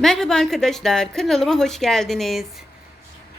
Merhaba arkadaşlar, kanalıma hoş geldiniz.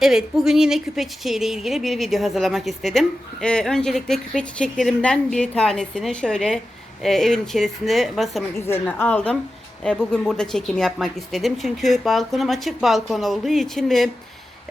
Evet, bugün yine küpe çiçeği ile ilgili bir video hazırlamak istedim. Ee, öncelikle küpe çiçeklerimden bir tanesini şöyle e, evin içerisinde masamın üzerine aldım. E, bugün burada çekim yapmak istedim. Çünkü balkonum açık balkon olduğu için ve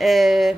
e,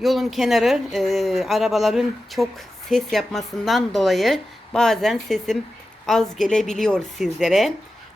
yolun kenarı e, arabaların çok ses yapmasından dolayı bazen sesim az gelebiliyor sizlere.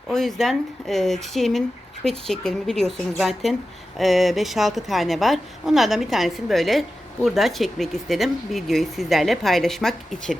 O yüzden e, çiçeğimin küpe çiçeklerimi biliyorsunuz zaten e, 5-6 tane var. Onlardan bir tanesini böyle burada çekmek istedim. Videoyu sizlerle paylaşmak için.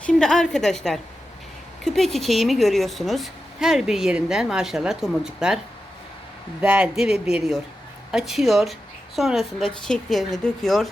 Şimdi arkadaşlar küpe çiçeğimi görüyorsunuz. Her bir yerinden maşallah tomurcuklar verdi ve veriyor. Açıyor. Sonrasında çiçeklerini döküyor.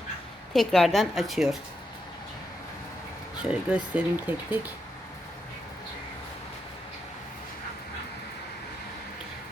Tekrardan açıyor. Şöyle göstereyim tek tek.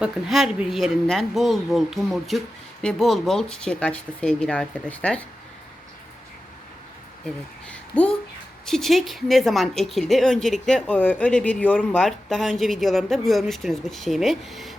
Bakın her bir yerinden bol bol tomurcuk ve bol bol çiçek açtı sevgili arkadaşlar. Evet. Bu çiçek ne zaman ekildi? Öncelikle e, öyle bir yorum var. Daha önce videolarımda görmüştünüz bu çiçeğimi.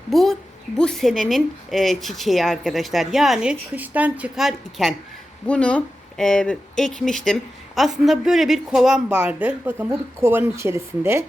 Bu bu senenin e, çiçeği arkadaşlar. Yani kıştan çıkar iken bunu e, ekmiştim. Aslında böyle bir kovam vardı. Bakın bu bir kovanın içerisinde.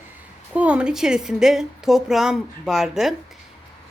Kovamın içerisinde toprağım vardı.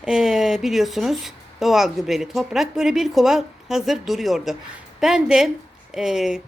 E, biliyorsunuz doğal gübreli toprak. Böyle bir kova hazır duruyordu. Ben de e,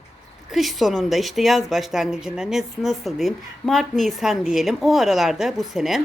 kış sonunda işte yaz başlangıcında ne, nasıl diyeyim Mart Nisan diyelim o aralarda bu sene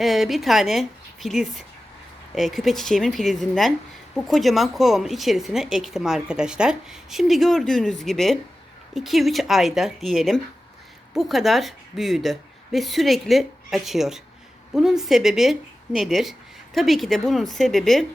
e, bir tane filiz e, küpe çiçeğimin filizinden bu kocaman kovamın içerisine ektim arkadaşlar. Şimdi gördüğünüz gibi 2-3 ayda diyelim bu kadar büyüdü ve sürekli açıyor. Bunun sebebi nedir? Tabii ki de bunun sebebi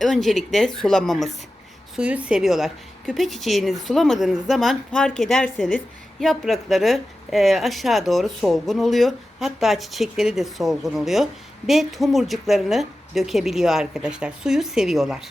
öncelikle sulamamız. Suyu seviyorlar. Küpe çiçeğinizi sulamadığınız zaman fark ederseniz yaprakları e, aşağı doğru solgun oluyor. Hatta çiçekleri de solgun oluyor. Ve tomurcuklarını dökebiliyor arkadaşlar. Suyu seviyorlar.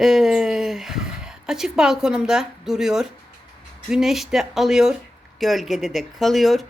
E, açık balkonumda duruyor. Güneş de alıyor. Gölgede de kalıyor.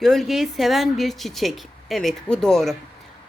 Gölgeyi seven bir çiçek. Evet bu doğru.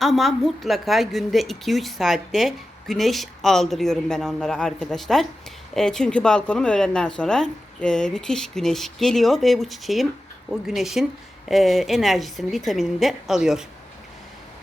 Ama mutlaka günde 2-3 saatte güneş aldırıyorum ben onlara arkadaşlar. E, çünkü balkonum öğlenden sonra e, müthiş güneş geliyor ve bu çiçeğim o güneşin e, enerjisini, vitaminini de alıyor.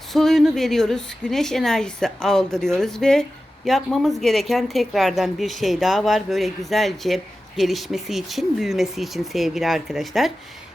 Suyunu veriyoruz, güneş enerjisi aldırıyoruz ve yapmamız gereken tekrardan bir şey daha var. Böyle güzelce gelişmesi için, büyümesi için sevgili arkadaşlar.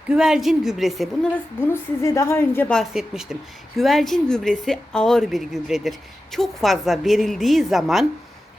Güvercin gübresi. Bunları, bunu size daha önce bahsetmiştim. Güvercin gübresi ağır bir gübredir. Çok fazla verildiği zaman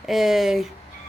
e,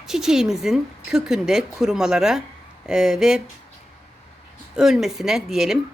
çiçeğimizin kökünde kurumalara e, ve ölmesine diyelim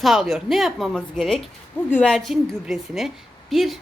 sağlıyor. Ne yapmamız gerek? Bu güvercin gübresini bir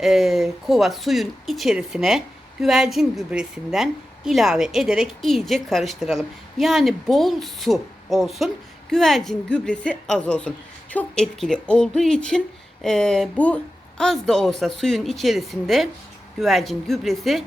e, kova suyun içerisine güvercin gübresinden ilave ederek iyice karıştıralım. Yani bol su olsun, güvercin gübresi az olsun. Çok etkili olduğu için e, bu az da olsa suyun içerisinde güvercin gübresi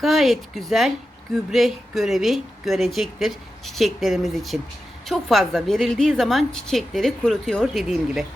gayet güzel gübre görevi görecektir çiçeklerimiz için. Çok fazla verildiği zaman çiçekleri kurutuyor dediğim gibi.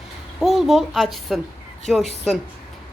Bol bol açsın, coşsun.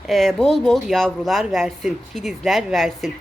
Ee, bol bol yavrular versin, filizler versin.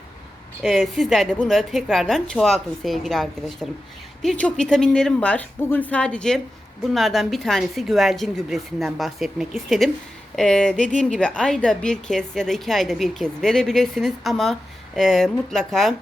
Ee, sizler de bunları tekrardan çoğaltın sevgili arkadaşlarım. Birçok vitaminlerim var. Bugün sadece bunlardan bir tanesi güvercin gübresinden bahsetmek istedim. Ee, dediğim gibi ayda bir kez ya da iki ayda bir kez verebilirsiniz ama e, mutlaka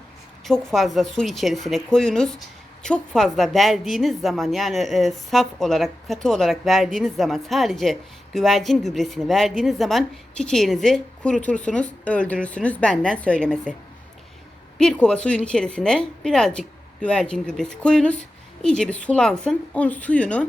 çok fazla su içerisine koyunuz. Çok fazla verdiğiniz zaman yani e, saf olarak katı olarak verdiğiniz zaman sadece güvercin gübresini verdiğiniz zaman çiçeğinizi kurutursunuz, öldürürsünüz benden söylemesi. Bir kova suyun içerisine birazcık güvercin gübresi koyunuz. İyice bir sulansın. Onun suyunu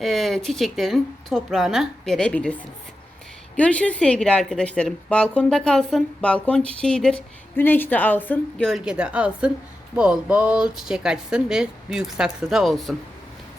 e, çiçeklerin toprağına verebilirsiniz. Görüşürüz sevgili arkadaşlarım. Balkonda kalsın. Balkon çiçeğidir. Güneş de alsın. Gölge de alsın. Bol bol çiçek açsın ve büyük saksıda olsun.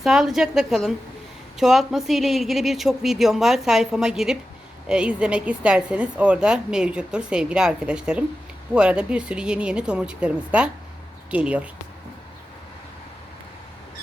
Sağlıcakla kalın. Çoğaltması ile ilgili birçok videom var. Sayfama girip e, izlemek isterseniz orada mevcuttur sevgili arkadaşlarım. Bu arada bir sürü yeni yeni tomurcuklarımız da geliyor.